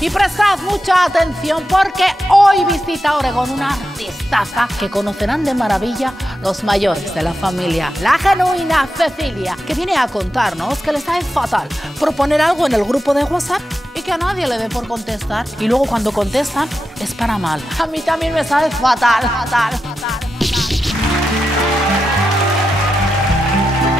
Y prestad mucha atención porque hoy visita Oregón una artistaza que conocerán de maravilla los mayores de la familia, la genuina Cecilia, que viene a contarnos que le sabe fatal proponer algo en el grupo de WhatsApp y que a nadie le dé por contestar. Y luego cuando contestan es para mal. A mí también me sabe fatal, fatal, fatal.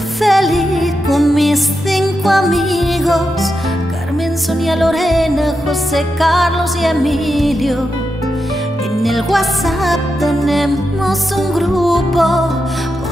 Feliz con mis cinco amigos, Carmen, Sonia, Lorena, José, Carlos y Emilio. En el WhatsApp tenemos un grupo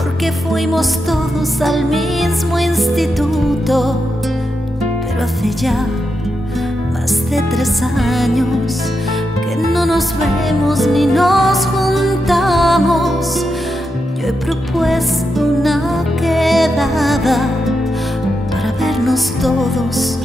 porque fuimos todos al mismo instituto. Pero hace ya más de tres años que no nos vemos ni nos juntamos. Yo he propuesto para vernos todos,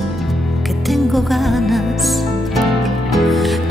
que tengo ganas.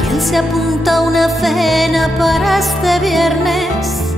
¿Quién se apunta a una cena para este viernes?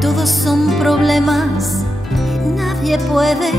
Todos son problemas y nadie puede.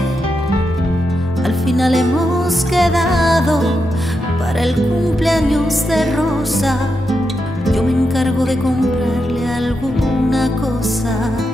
Al final hemos quedado para el cumpleaños de Rosa. Yo me encargo de comprarle alguna cosa.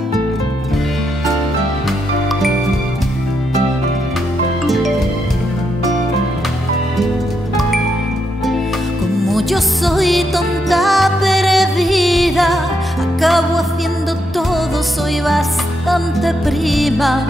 Yo soy tonta perdida, acabo haciendo todo, soy bastante prima.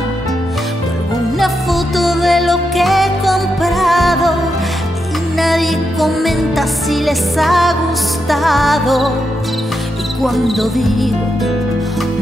Cuelgo una foto de lo que he comprado y nadie comenta si les ha gustado. Y cuando digo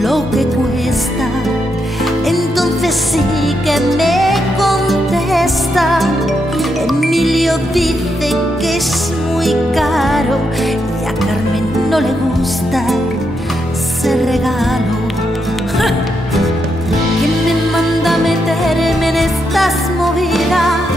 lo que cuesta, entonces sí que me contesta. Emilio dice que es muy caro no le gusta ese regalo. ¿Quién me manda a meterme en estas movidas?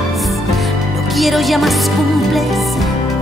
No quiero ya más cumples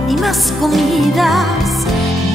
ni más comidas.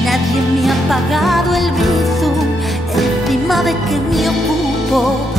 Nadie me ha pagado el bizum encima de que me ocupo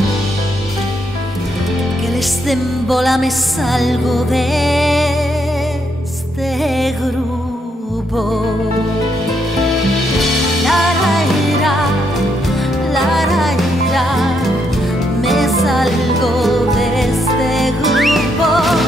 que les den bola me salgo de este grupo. Me salgo de este grupo.